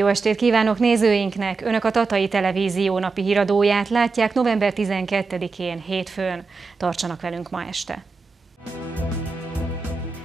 Jó estét kívánok nézőinknek! Önök a Tatai Televízió napi híradóját látják november 12-én hétfőn. Tartsanak velünk ma este!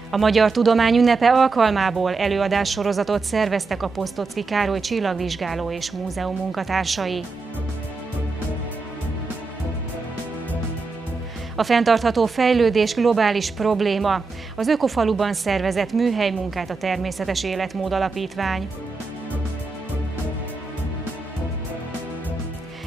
A Magyar Tudomány ünnepe alkalmából előadássorozatot szerveztek a Posztocki Károly Csillagvizsgáló és Múzeum munkatársai. A fenntartható fejlődés globális probléma. Az Ökofaluban szervezett műhely munkát a Természetes Életmód Alapítvány.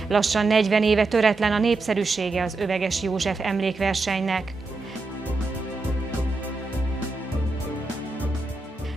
Lassan 40 éve töretlen a népszerűsége az Öveges József emlékversenynek.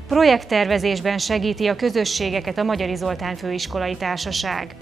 Projekttervezésben segíti a közösségeket a Magyari Zoltán Főiskolai Társaság.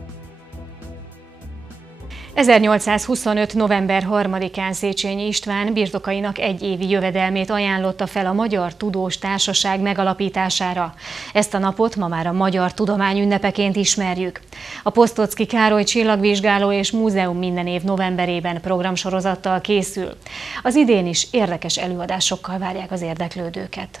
1825. november 3-án Széchenyi István birtokainak egy évi jövedelmét ajánlotta fel a Magyar Tudós Társaság megalapítására. Ezt a napot ma már a Magyar Tudomány ünnepeként ismerjük. A Posztocki Károly Csillagvizsgáló és Múzeum minden év novemberében programsorozattal készül. Az idén is érdekes előadásokkal várják az érdeklődőket.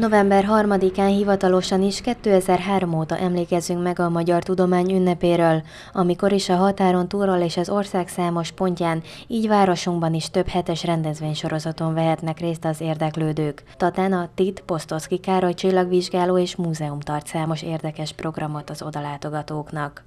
November 3-án hivatalosan is 2003 óta emlékezünk meg a Magyar Tudomány ünnepéről, amikor is a határon túlról és az ország számos pontján, így városunkban is több hetes rendezvénysorozaton vehetnek részt az érdeklődők. Tatán a TIT, Posztoszki Károly Csillagvizsgáló és Múzeum tart számos érdekes programot az odalátogatóknak.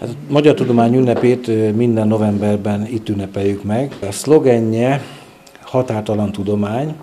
A Magyar Tudomány ünnepét minden novemberben itt ünnepeljük meg. A szlogenje határtalan tudomány,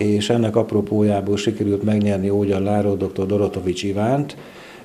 és ennek apropójából sikerült megnyerni Ógyar Láról dr. Dorotovics Ivánt,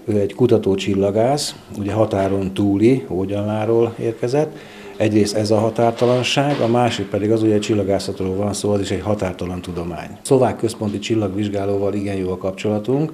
ő egy kutató csillagász, ugye határon túli Ógyanláról érkezett. Egyrészt ez a határtalanság, a másik pedig az, hogy egy csillagászatról van szó, az is egy határtalan tudomány. Szlovák központi csillagvizsgálóval igen jó a kapcsolatunk,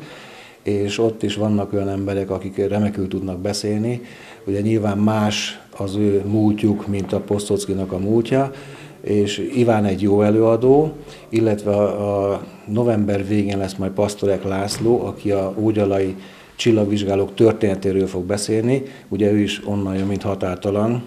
és ott is vannak olyan emberek, akik remekül tudnak beszélni. Ugye nyilván más az ő múltjuk, mint a Posztockinak a múltja, és Iván egy jó előadó, illetve a, a november végén lesz majd Pastorek László, aki a ógyalai csillagvizsgálók történetéről fog beszélni. Ugye ő is onnan jön, mint határtalan,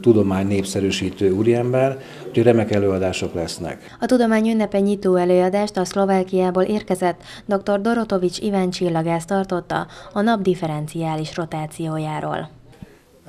tudomány népszerűsítő úriember, úgyhogy remek előadások lesznek. A tudomány ünnepe nyitó előadást a Szlovákiából érkezett dr. Dorotovics Iván csillagász tartotta a nap differenciális rotációjáról.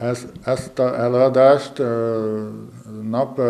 Ez, ezt a előadást nap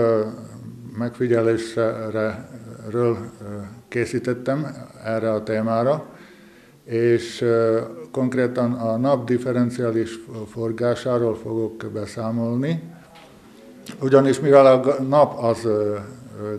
megfigyelésről készítettem erre a témára, és konkrétan a nap differenciális forgásáról fogok beszámolni, ugyanis mivel a nap az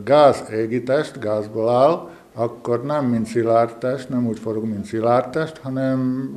gáz égitest, gázból áll, akkor nem mint szilárd test, nem úgy forog, mint szilárd test, hanem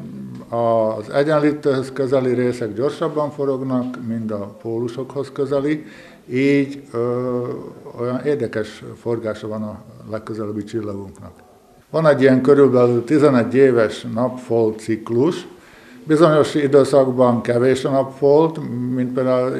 az egyenlítőhöz közeli részek gyorsabban forognak, mint a pólusokhoz közeli, így ö, olyan érdekes forgása van a legközelebbi csillagunknak. Van egy ilyen körülbelül 11 éves napfolt ciklus, Bizonyos időszakban kevés a napfolt, mint például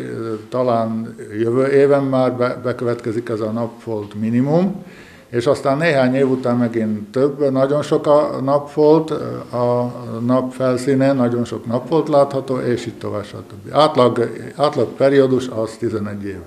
talán jövő éven már bekövetkezik ez a napfolt minimum, és aztán néhány év után megint több, nagyon sok a napfolt, a nap felszínén nagyon sok napfolt látható, és itt tovább, stb. Átlag, átlag periódus az 11 év.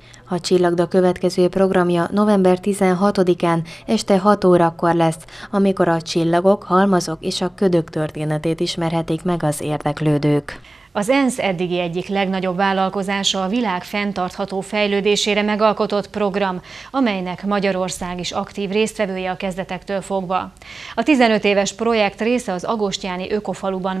A Csillagda következő programja november 16-án este 6 órakor lesz, amikor a csillagok, halmazok és a ködök történetét ismerhetik meg az érdeklődők. Az ENSZ eddigi egyik legnagyobb vállalkozása a világ fenntartható fejlődésére megalkotott program, amelynek Magyarország is aktív résztvevője a kezdetektől fogva. A 15 éves projekt része az Agostyáni Ökofaluban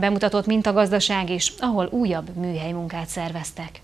bemutatott mintagazdaság is, ahol újabb műhelymunkát szerveztek.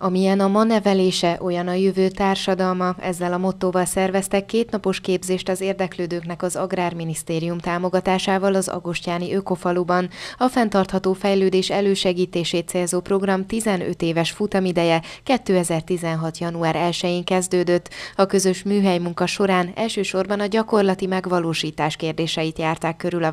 Amilyen a ma nevelése, olyan a jövő társadalma, ezzel a mottóval szerveztek kétnapos képzést az érdeklődőknek az Agrárminisztérium támogatásával az Agostyáni Ökofaluban. A fenntartható fejlődés elősegítését célzó program 15 éves futamideje 2016. január 1-én kezdődött. A közös műhelymunka során elsősorban a gyakorlati megvalósítás kérdéseit járták körül a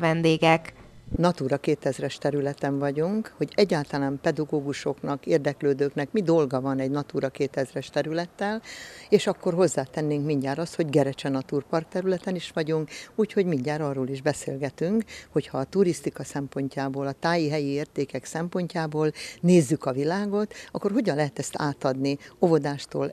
vendégek. Natura 2000-es területen vagyunk, hogy egyáltalán pedagógusoknak, érdeklődőknek mi dolga van egy Natura 2000-es területtel, és akkor hozzátennénk mindjárt azt, hogy Gerecse Naturpark területen is vagyunk, úgyhogy mindjárt arról is beszélgetünk, hogyha a turisztika szempontjából, a táji helyi értékek szempontjából nézzük a világot, akkor hogyan lehet ezt átadni óvodástól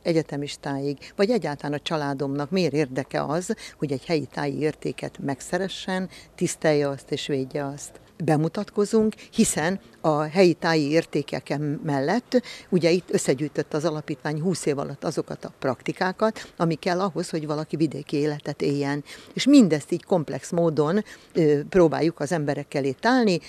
egyetemistáig, vagy egyáltalán a családomnak miért érdeke az, hogy egy helyi táji értéket megszeressen, tisztelje azt és védje azt. Bemutatkozunk, hiszen a helyi táji értékek mellett, ugye itt összegyűjtött az alapítvány 20 év alatt azokat a praktikákat, ami kell ahhoz, hogy valaki vidéki életet éljen. És mindezt így komplex módon ö, próbáljuk az emberek elé tálni,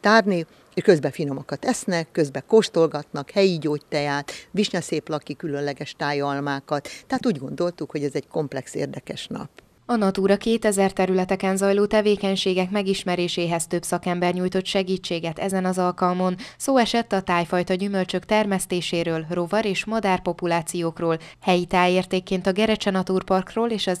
tárni, és közben finomakat esznek, közben kóstolgatnak helyi gyógyteját, visnyaszéplaki különleges tájalmákat. Tehát úgy gondoltuk, hogy ez egy komplex, érdekes nap. A Natura 2000 területeken zajló tevékenységek megismeréséhez több szakember nyújtott segítséget ezen az alkalmon. Szó esett a tájfajta gyümölcsök termesztéséről, rovar és madárpopulációkról, helyi tájértékként a Gerecse Naturparkról és az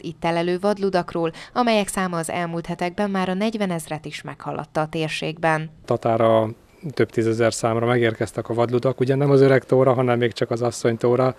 itt telelő vadludakról, amelyek száma az elmúlt hetekben már a 40 ezret is meghaladta a térségben. Tatára több tízezer számra megérkeztek a vadludak, ugye nem az öreg tóra, hanem még csak az asszonytóra,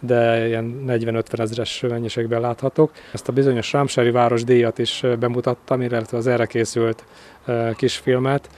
de ilyen 40-50 ezeres mennyiségben láthatók. Ezt a bizonyos Rámsári város díjat is bemutattam, illetve az erre készült kisfilmet,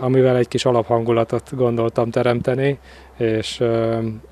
amivel egy kis alaphangulatot gondoltam teremteni, és,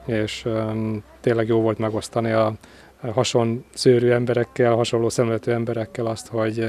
és tényleg jó volt megosztani a hason szőrű emberekkel, hasonló szemletű emberekkel azt, hogy,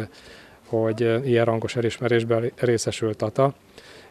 hogy ilyen rangos elismerésben részesült Tata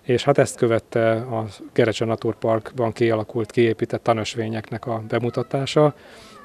és hát ezt követte a Gerecse Naturparkban kialakult, kiépített tanösvényeknek a bemutatása,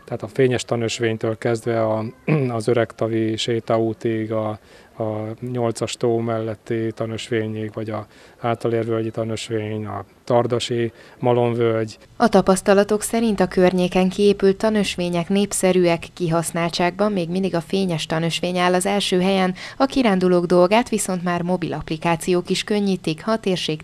tehát a fényes tanösvénytől kezdve a, az öregtavi sétaútig, a, a nyolcas tó melletti tanösvényig, vagy a általérvölgyi tanösvény, a Tardasi Malonvölgy. A tapasztalatok szerint a környéken kiépült tanösvények népszerűek, kihasználtságban még mindig a fényes tanösvény áll az első helyen, a kirándulók dolgát viszont már mobil applikációk is könnyítik, ha a térség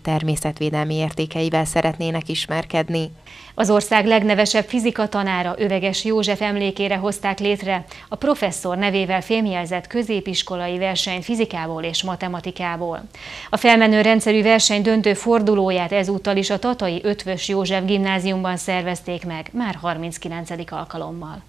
természetvédelmi értékeivel szeretnének ismerkedni. Az ország legnevesebb fizika tanára Öveges József emlékére hozták létre a professzor nevével fémjelzett középiskolai versenyt fizikából és matematikából. A felmenő rendszerű verseny döntő fordulóját ezúttal is a Tatai Ötvös József gimnáziumban szervezték meg, már 39. alkalommal.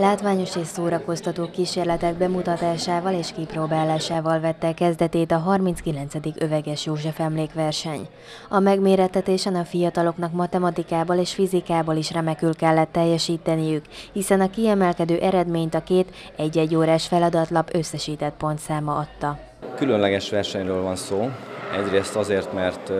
Látványos és szórakoztató kísérletek bemutatásával és kipróbálásával vette kezdetét a 39. Öveges József emlékverseny. A megmérettetésen a fiataloknak matematikából és fizikából is remekül kellett teljesíteniük, hiszen a kiemelkedő eredményt a két egy-egy órás feladatlap összesített pontszáma adta. Különleges versenyről van szó, Egyrészt azért, mert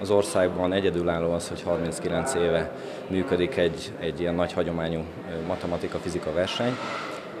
az országban egyedülálló az, hogy 39 éve működik egy, egy ilyen nagy hagyományú matematika-fizika verseny.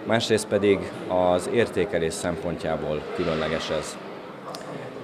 Másrészt pedig az értékelés szempontjából különleges ez.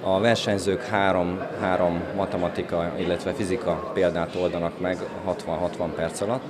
A versenyzők három, három matematika, illetve fizika példát oldanak meg 60-60 perc alatt,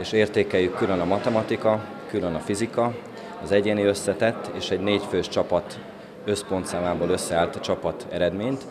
és értékeljük külön a matematika, külön a fizika, az egyéni összetett és egy négyfős csapat összpontszámából összeállt a csapat eredményt,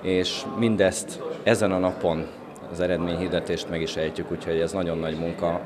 és mindezt ezen a napon az eredményhirdetést meg is ejtjük, úgyhogy ez nagyon nagy munka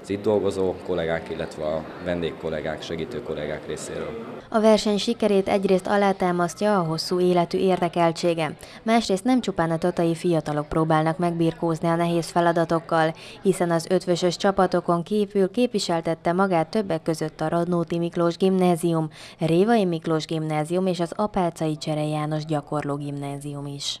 az itt dolgozó kollégák, illetve a vendégkollégák, segítő kollégák részéről. A verseny sikerét egyrészt alátámasztja a hosszú életű érdekeltsége, másrészt nem csupán a tatai fiatalok próbálnak megbirkózni a nehéz feladatokkal, hiszen az ötvösös csapatokon kívül képviseltette magát többek között a Radnóti Miklós Gimnázium, Révai Miklós Gimnázium és az Apácai Csere János Gyakorló Gimnázium is.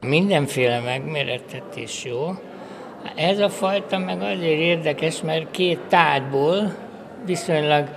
Mindenféle megmérettetés jó. Ez a fajta meg azért érdekes, mert két tárgyból viszonylag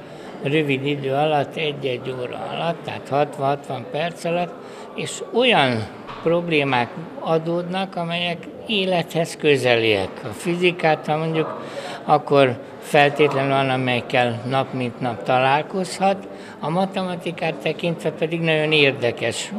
rövid idő alatt, egy-egy óra alatt, tehát 60-60 perc alatt, és olyan problémák adódnak, amelyek élethez közeliek. A fizikát, ha mondjuk, akkor feltétlenül van, amelyekkel nap mint nap találkozhat, a matematikát tekintve pedig nagyon érdekes.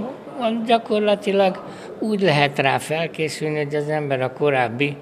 Gyakorlatilag úgy lehet rá felkészülni, hogy az ember a korábbi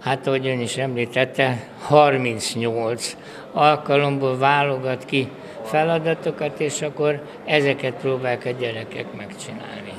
hát ahogy ön is említette, 38 alkalomból válogat ki feladatokat, és akkor ezeket próbálják a gyerekek megcsinálni.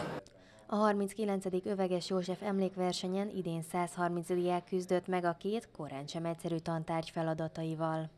A 39. Öveges József emlékversenyen idén 130 diák küzdött meg a két korán sem egyszerű tantárgy feladataival.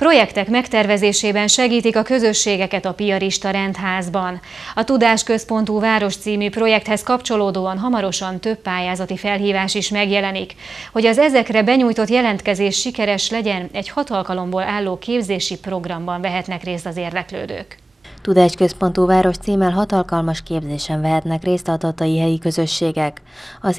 Projektek megtervezésében segítik a közösségeket a Piarista Rendházban. A Tudásközpontú Város című projekthez kapcsolódóan hamarosan több pályázati felhívás is megjelenik. Hogy az ezekre benyújtott jelentkezés sikeres legyen, egy hat alkalomból álló képzési programban vehetnek részt az érdeklődők. Tudásközpontú város címmel hat alkalmas képzésen vehetnek részt a tatai helyi közösségek. Az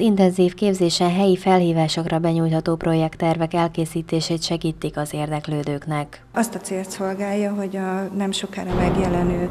intenzív képzésen helyi felhívásokra benyújtható projekttervek elkészítését segítik az érdeklődőknek. Azt a célt szolgálja, hogy a nem sokára megjelenő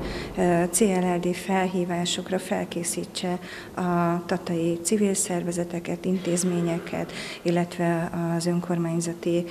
CLLD felhívásokra felkészítse a tatai civil szervezeteket, intézményeket, illetve az önkormányzati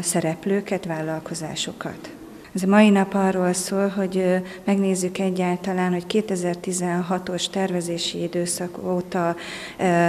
szereplőket, vállalkozásokat. Ez a mai nap arról szól, hogy megnézzük egyáltalán, hogy 2016-os tervezési időszak óta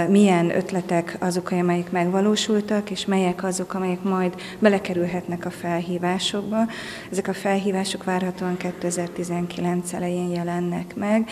milyen ötletek azok, amelyek megvalósultak, és melyek azok, amelyek majd belekerülhetnek a felhívásokba. Ezek a felhívások várhatóan 2019 elején jelennek meg.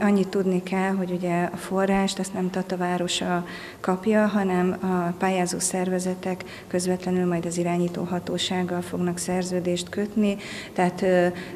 Annyit tudni kell, hogy ugye a forrást azt nem Tata városa kapja, hanem a pályázó szervezetek közvetlenül majd az irányító hatósággal fognak szerződést kötni, kötni, tehát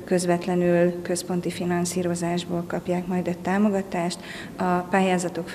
közvetlenül központi finanszírozásból kapják majd a támogatást, a pályázatok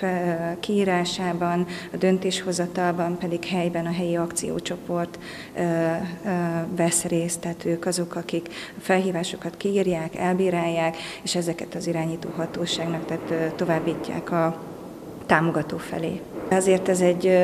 kiírásában, a döntéshozatalban pedig helyben a helyi akciócsoport vesz részt, tehát ők azok, akik a felhívásokat kiírják, elbírálják, és ezeket az irányító hatóságnak tehát továbbítják a támogató felé. Azért ez egy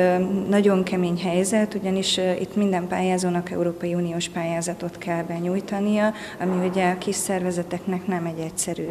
nagyon kemény helyzet, ugyanis itt minden pályázónak Európai Uniós pályázatot kell benyújtania, ami ugye a kis szervezeteknek nem egy egyszerű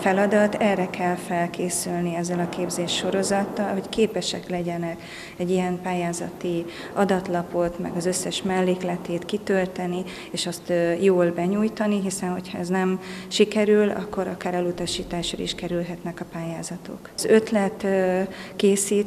feladat. Erre kell felkészülni ezzel a képzés sorozattal, hogy képesek legyenek egy ilyen pályázati adatlapot, meg az összes mellékletét kitölteni, és azt jól benyújtani, hiszen hogyha ez nem sikerül, akkor akár elutasításra is kerülhetnek a pályázatok. Az ötlet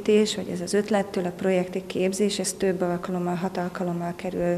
készítés, vagy ez az ötlettől a projekti képzés, ez több alkalommal, hat alkalommal kerül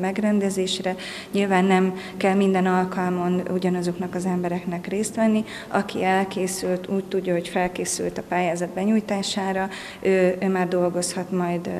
megrendezésre. Nyilván nem kell minden alkalmon ugyanazoknak az embereknek részt venni. Aki elkészült, úgy tudja, hogy felkészült a pályázat benyújtására, ő, ő már dolgozhat majd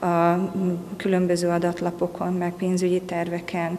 a különböző adatlapokon, meg pénzügyi terveken,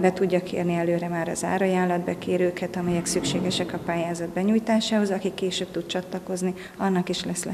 be tudja kérni előre már az árajánlatbekérőket, amelyek szükségesek a pályázat benyújtásához, aki később tud csatlakozni, annak is lesz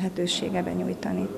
lehetősége benyújtani.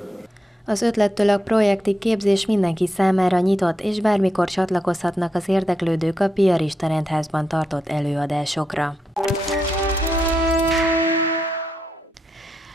Az ötlettől a projektig képzés mindenki számára nyitott, és bármikor csatlakozhatnak az érdeklődők a Piarista rendházban tartott előadásokra.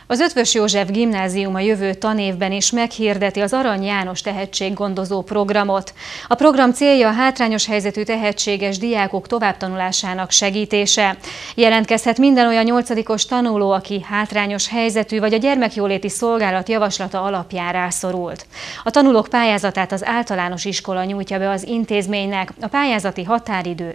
Az Ötvös József Gimnázium a jövő tanévben is meghirdeti az Arany János tehetséggondozó programot. A program célja a hátrányos helyzetű tehetséges diákok továbbtanulásának segítése. Jelentkezhet minden olyan nyolcadikos tanuló, aki hátrányos helyzetű vagy a gyermekjóléti szolgálat javaslata alapján rászorult. A tanulók pályázatát az általános iskola nyújtja be az intézménynek. A pályázati határidő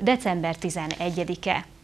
december 11-e.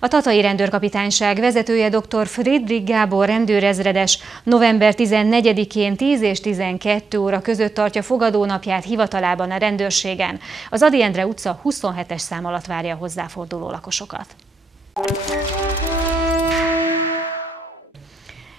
A Tatai Rendőrkapitányság vezetője dr. Friedrich Gábor rendőrezredes november 14-én 10 és 12 óra között tartja fogadónapját hivatalában a rendőrségen. Az Adi Endre utca 27-es szám alatt várja hozzáforduló lakosokat.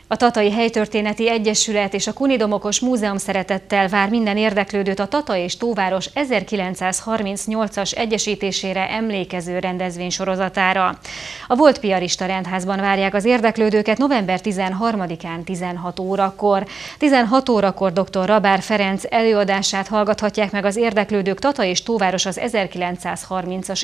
A Tatai Helytörténeti Egyesület és a Kunidomokos Múzeum szeretettel vár minden érdeklődőt a Tata és Tóváros 1938-as egyesítésére emlékező rendezvény sorozatára. A volt piarista rendházban várják az érdeklődőket november 13-án 16 órakor. 16 órakor dr. Rabár Ferenc előadását hallgathatják meg az érdeklődők Tata és Tóváros az 1930-as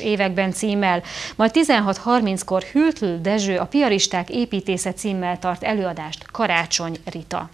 években címmel, majd 16.30-kor Hültl Dezső a Piaristák építésze címmel tart előadást előadást Karácsony Rita.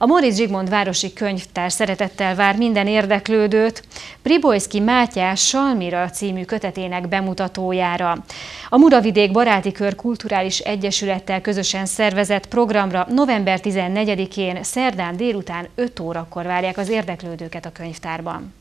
A Móricz Zsigmond Városi Könyvtár szeretettel vár minden érdeklődőt Pribojszki Mátyás Salmira című kötetének bemutatójára. A Muravidék Baráti Kör Kulturális Egyesülettel közösen szervezett programra november 14-én szerdán délután 5 órakor várják az érdeklődőket a könyvtárban.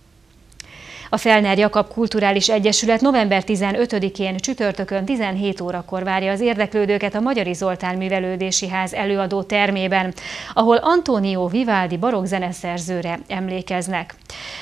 A Felner Jakab Kulturális Egyesület november 15-én csütörtökön 17 órakor várja az érdeklődőket a Magyari Zoltán Művelődési Ház előadó termében, ahol Antonio Vivaldi barokk zeneszerzőre emlékeznek.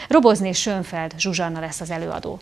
Robozni Sönfeld Zsuzsanna lesz az előadó.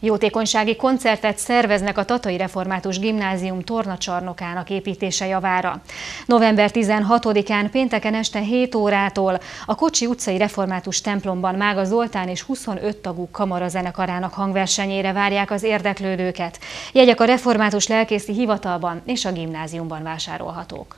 Jótékonysági koncertet szerveznek a Tatai Református Gimnázium tornacsarnokának építése javára. November 16-án pénteken este 7 órától a Kocsi utcai Református templomban Mága Zoltán és 25 tagú kamara zenekarának hangversenyére várják az érdeklődőket. Jegyek a Református Lelkészi Hivatalban és a gimnáziumban vásárolhatók.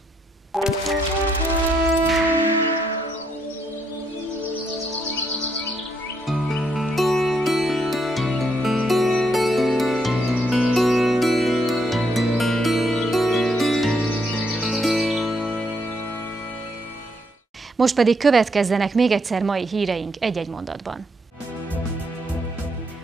Most pedig következzenek még egyszer mai híreink egy-egy mondatban.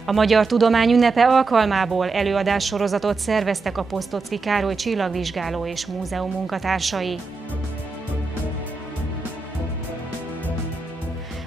A Magyar Tudomány ünnepe alkalmából előadássorozatot szerveztek a Posztocki Károly csillagvizsgáló és múzeum munkatársai.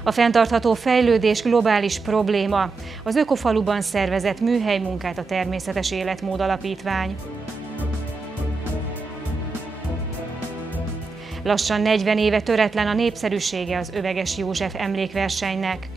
A fenntartható fejlődés globális probléma. Az Ökofaluban szervezett műhelymunkát a Természetes Életmód Alapítvány. Lassan 40 éve töretlen a népszerűsége az Öveges József emlékversenynek.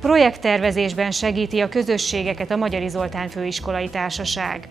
Projekttervezésben segíti a közösségeket a Magyari Zoltán Főiskolai Társaság.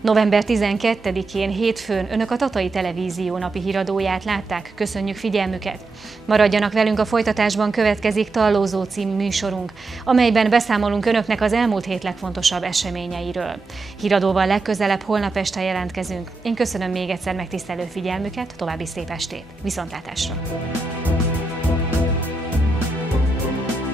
November 12-én hétfőn Önök a Tatai Televízió napi híradóját látták. Köszönjük figyelmüket! Maradjanak velünk a folytatásban következik Tallózó című műsorunk, amelyben beszámolunk Önöknek az elmúlt hét legfontosabb eseményeiről. Híradóval legközelebb holnap este jelentkezünk. Én köszönöm még egyszer megtisztelő figyelmüket, további szép estét! Viszontlátásra!